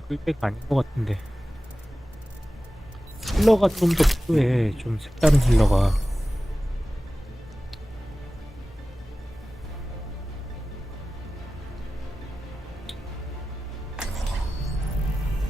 끌 때가 아닌 것 같은데 힐러가 좀 더 필요해 좀 색다른 힐러가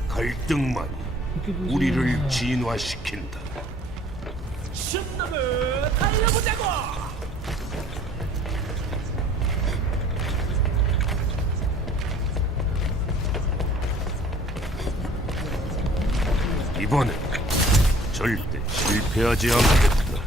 갈등만이 우리를 진화시킨다. 신놈을 달려보자고! 이번엔 절대 실패하지 않겠다.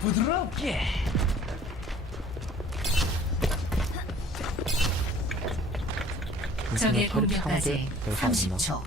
부드럽게! 적의 공격까지 상대 대사 있나? 30초.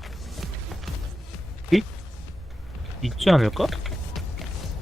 있지 않을까?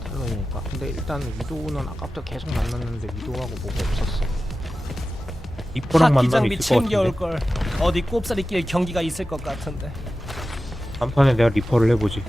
그러니까 근데 일단 위도우는 아까부터 계속 만났는데 위도우하고 뭐가 없었어 파티 만나면 장비 있을 것 챙겨올 같은데 걸. 어디 꼽사리길 경기가 있을 것 같은데. 단판에 내가 리퍼를 해보지.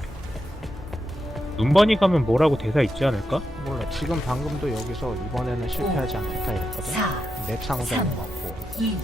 눈반이 가면 뭐라고 대사 있지 않을까? 몰라. 지금 방금도 여기서 이번에는 실패하지 않겠다 이랬거든. 4, 맵 상호작인 것 같고. 2,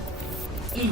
1.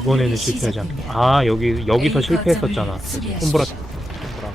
이번에는 실패하지 않겠다. 아 여기 여기서 실패했었잖아. 콤보라 손브라가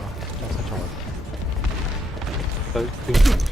짝사쳐가지고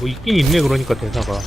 뭐 있긴 있네 그러니까 대사가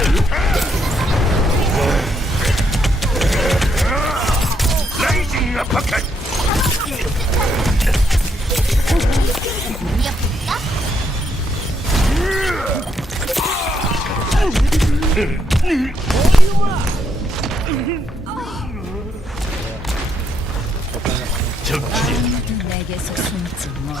내게서 숨지 못해.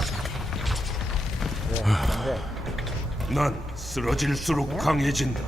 난 쓰러질수록 강해진다.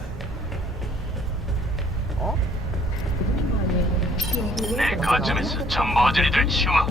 내 거점에서 저 머저리들 치워.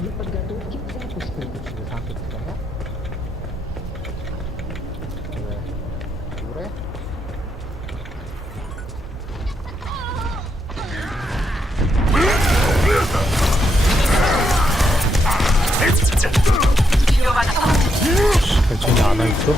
쟤네 안와 있어?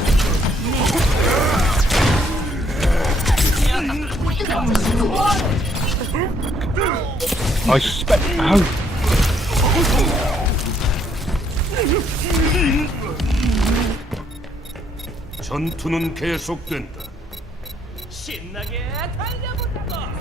아 씨발 아우 전투는 계속된다. 신나게 달려보자고!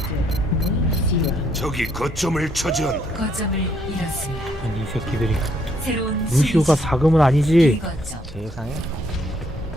적이 거점을 차지한다. 거점을 잃었습니다. 아니 이 새끼들이 새로운 루시오가. 사금은 아니지 이거점. 세상에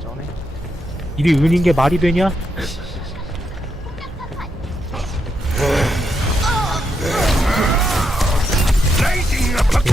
전에 일이 은인 게 말이 되냐?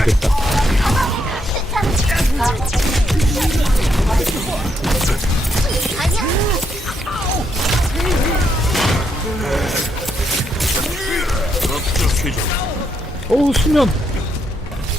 됐다. 어우 수면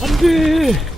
안돼 어,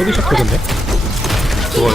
헤드샷 되겠네 그걸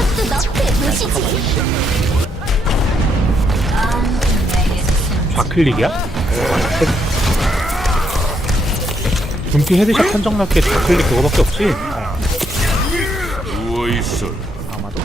좌클릭이야? 분피 헤드샷 판정 날게 좌클릭 그거밖에 없지? 있어. 아마도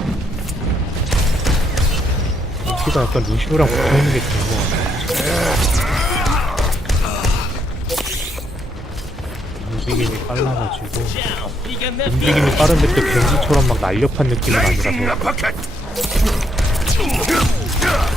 분피가 약간 루시오랑 붙어있는 게 좋은 것 같아 움직임이 빨라가지고! 움직임이 빠른데 또 겐지처럼 막 날렵한 느낌은 아니라서!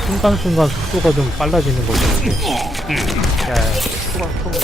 순간순간 속도가 좀 빨라지는 거죠 이게 야야 초반 초반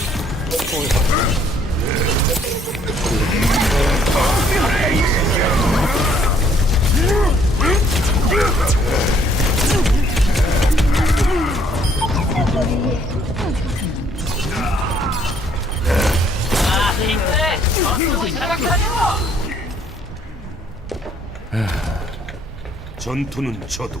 전투는 저도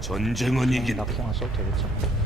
전쟁은 이긴다. 낙성을 써도 되겠죠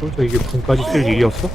그래서 이게 분까지 쓸 일이었어?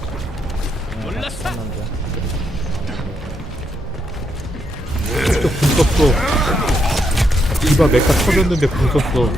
했는데 진짜 궁 썼어. 이봐 메카 터졌는데 궁 썼어.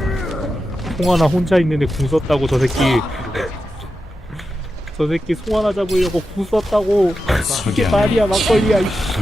송하나 혼자 있는데 궁 썼다고 저 새끼. 저 새끼 송하나 잡으려고 궁 썼다고. 이게 말이야 막걸리야 이씨.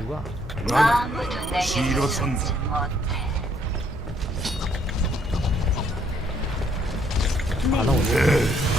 누가? 지로선 안 나오네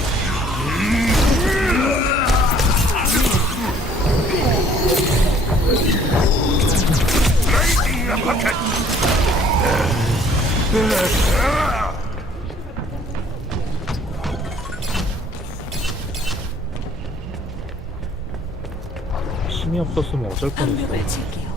힘이 없었으면 어쩔 뻔했어. 방벽을 칠게요.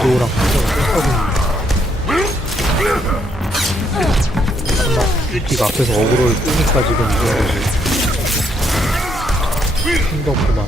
도우랑 이티가 앞에서 어그로를 끄니까 지금 이런 거지 힘도 없구만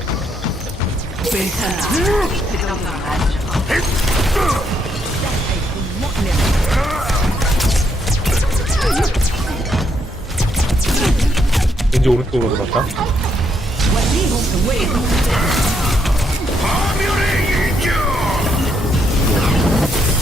왠지 오른쪽으로 돌았다.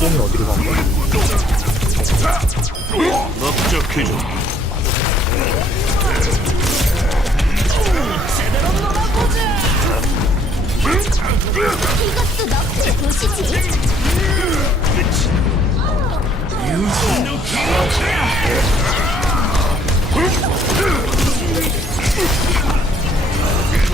뽕이 어디로 간 거야? 넓적해져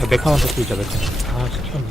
야, 메카만 더 쓰자 메카 아 시켰네.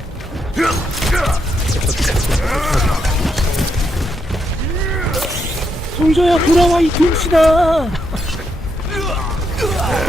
솔저야 돌아와 이 등신아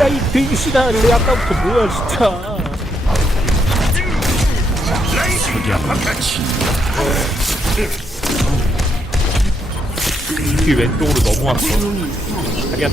야이 등신아 내 아까부터 뭐야 진짜 뒤 왼쪽으로 넘어왔어. 자리야.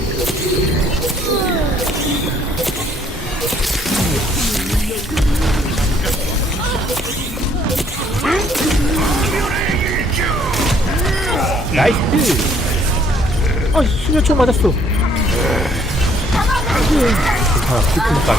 나이스. 아 수면총 맞았어. 괜찮아. 피프니까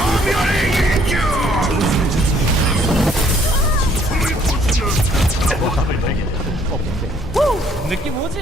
느낌 오지?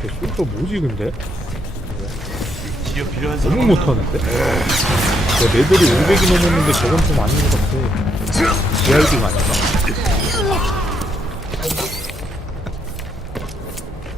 쟤 솔저 뭐지 근데? 지어 필요한 너무 못하는데? 야, 레벨이 500이 넘었는데 저건 좀 아닌 것 같아 GRD가 아닌가?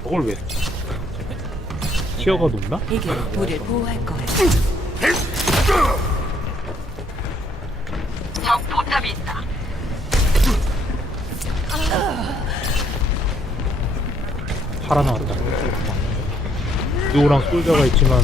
저걸 왜 티어가 높나? 이게 우리를 보호할 거예 팔아 나왔다 누구랑 솔저가 있지만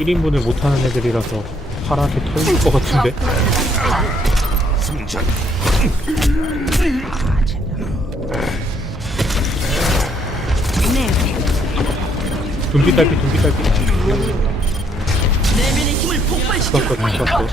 1인분을 못하는 애들이라서 팔한테 털릴 것 같은데? 둠비 딸피 둠비 딸피 죽었어 죽었어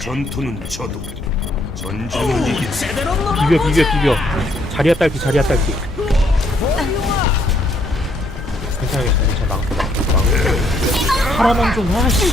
전투는 저도 전쟁은 이기. 비벼 비벼 비벼 자리야 딸피 자리야 딸피 괜찮겠어 괜찮아 막았어 막았어 막았어 하나만 좀 하씨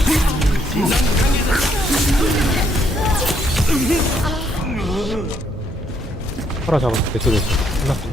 파라 잡았어. 됐어 됐어 끝났어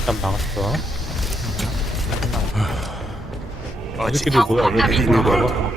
일단 막았어 이 아직 새끼들 뭐야? 왜 이렇게 가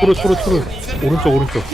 토르 토르 토르 오른쪽 오른쪽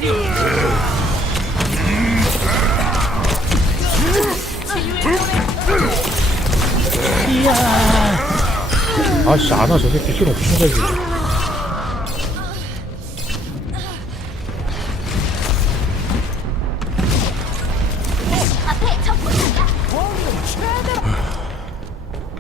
아씨 안와 저 새끼 힐 엄청 잘 주네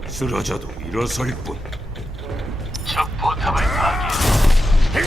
쓰러져도 일어설 뿐. 적 포탑을 파괴.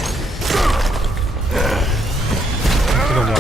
이거냐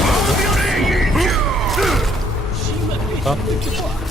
아?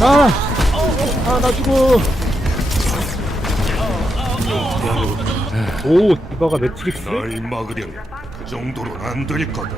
아! 아, 나 죽어! 오 디바가 매트릭스? 날 막으려면 그 정도로는 안 될 거다.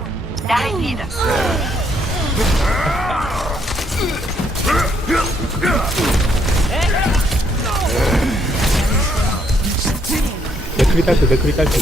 매트리 딸트 매트리 딸트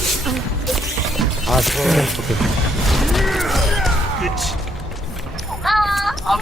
아 스피 드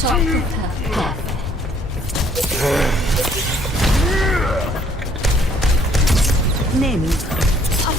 좋겠다 내미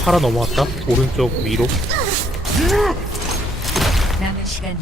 팔아 넘어왔다. 오른쪽 위로. 남은 시간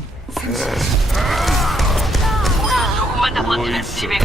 디바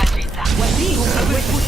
매트리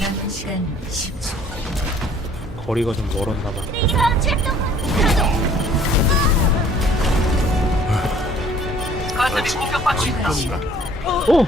남은 시간 10초 거리가 좀 멀었나 봐 오!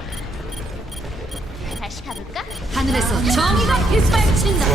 다시 가볼까? 하늘에서 정의가 빗발친다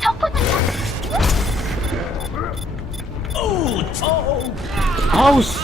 적포 아우 씨.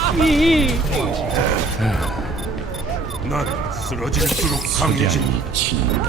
난 쓰러질수록 강해진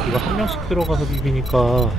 이거 한 명씩 들어가서 비비니까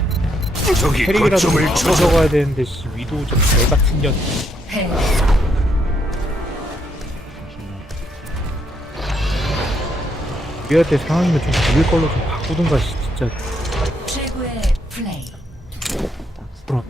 캐릭이라도 거점을 좀 쳐서 가져가야 되는데 씨 위도우 좀 개 같은 년 때 상황이면 좀 죽일 걸로 좀 바꾸든가 씨 진짜. 최고의 플레이. 그럼.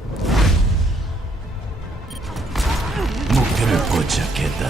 목표를 포착했다.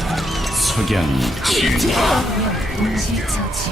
석양이 동시 처치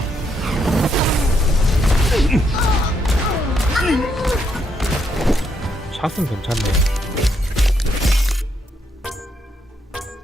샷은 괜찮네.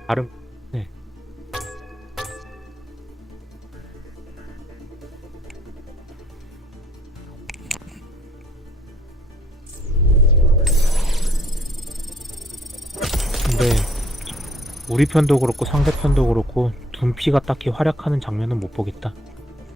다른 우리 편도 그렇고 상대 편도 그렇고 둔피가 딱히 활약하는 장면은 못 보겠다